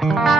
Bye.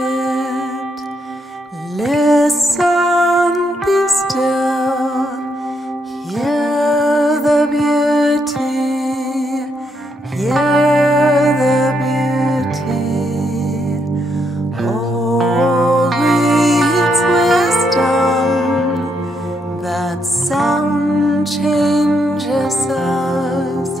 sound changes us,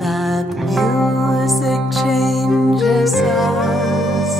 that music changes us.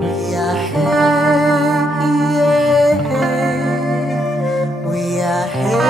We are here, we are here.